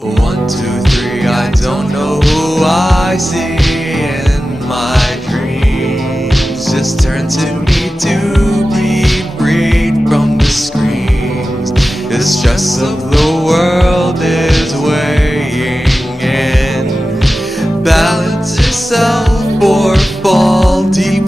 One, two, three, I don't know who I see in my dreams. Just turn to me to be freed from the screams. It's just of the world is weighing in. Balance yourself or fall deep